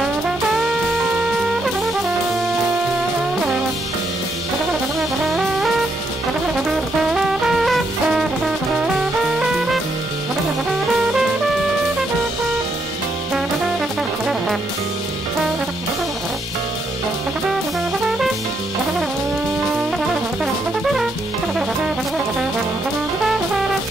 Bye.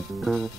Thank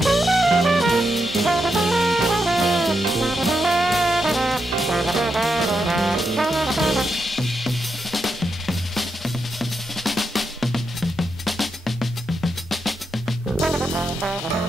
Bye.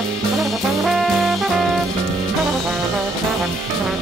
Thank you.